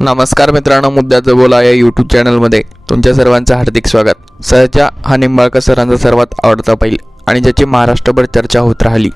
नमस्कार मित्रांनो मुद्द्याचं बोला या यूट्यूब चॅनलमध्ये तुमच्या सर्वांचं हार्दिक स्वागत. सहजा हा निंबाळकर सरांचा सर्वात आवडता बैल आणि ज्याची महाराष्ट्रभर चर्चा होत राहिली.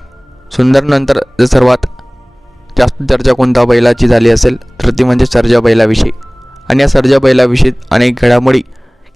सुंदरनंतर जर सर्वात जास्त चर्चा कोणत्या बैलाची झाली असेल तर ती म्हणजे सर्जा बैलाविषयी. आणि या सर्जा बैलाविषयी अनेक घडामोडी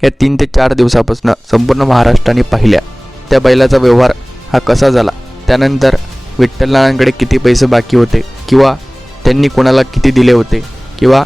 या तीन ते चार दिवसापासून संपूर्ण महाराष्ट्राने पाहिल्या. त्या बैलाचा व्यवहार हा कसा झाला? त्यानंतर विठ्ठलनानांकडे किती पैसे बाकी होते? किंवा त्यांनी कोणाला किती दिले होते? किंवा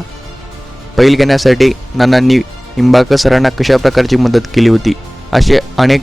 पैल घेण्यासाठी नानांनी निंबाळकर सरांना कशा प्रकारची मदत केली होती? असे अनेक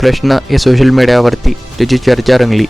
प्रश्न हे सोशल मीडियावरती त्याची चर्चा रंगली.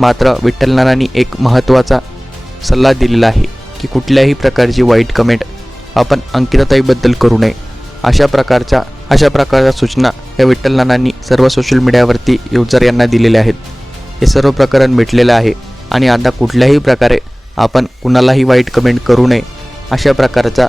मात्र विठ्ठल नानांनी एक महत्त्वाचा सल्ला दिलेला आहे की कुठल्याही प्रकारची वाईट कमेंट आपण अंकिताताईबद्दल करू नये. अशा प्रकारच्या अशा प्रकारच्या सूचना या विठ्ठल नानांनी सर्व सोशल मीडियावरती युजर यांना दिलेल्या आहेत. हे सर्व प्रकरण मिटलेलं आहे आणि आता कुठल्याही प्रकारे आपण कुणालाही वाईट कमेंट करू नये अशा प्रकारचा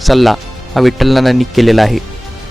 सल्ला हा विठ्ठलनानांनी केलेला आहे.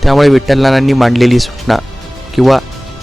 त्यामुळे विठ्ठलनानांनी मांडलेली सूचना किंवा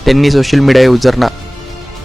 त्यांनी सोशल मीडिया युजरना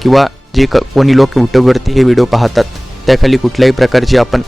किंवा जे क कोणी लोक यूट्यूबवरती हे व्हिडिओ पाहतात त्याखाली कुठल्याही प्रकारची आपण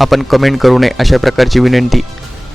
आपण कमेंट करू नये अशा प्रकारची विनंती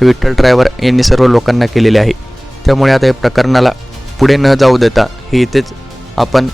विठ्ठल ड्रायव्हर यांनी सर्व लोकांना केलेली आहे. त्यामुळे आता या प्रकरणाला पुढे न जाऊ देता हे इथेच आपण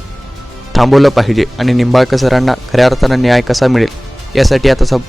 थांबवलं पाहिजे आणि निंबाळकर सरांना खऱ्या अर्थानं न्याय कसा मिळेल यासाठी आता सब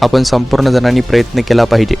आपण संपूर्ण जणांनी प्रयत्न केला पाहिजे.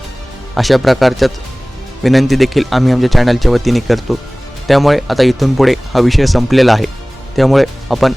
अशा प्रकारच्याच विनंती देखील आम्ही आमच्या चॅनलच्या वतीने करतो. त्यामुळे आता इथून पुढे हा विषय संपलेला आहे. त्यामुळे आपण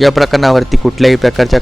या प्रकरणावरती कुठल्याही प्रकारच्या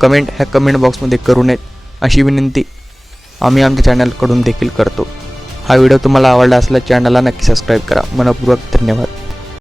कमेंट ह्या कमेंट बॉक्समध्ये करू नयेत अशी विनंती आम्ही आमच्या चॅनलकडून देखील करतो. हा व्हिडिओ तुम्हाला आवडला असल्यास चॅनलला नक्की सबस्क्राईब करा. मनपूर्वक धन्यवाद.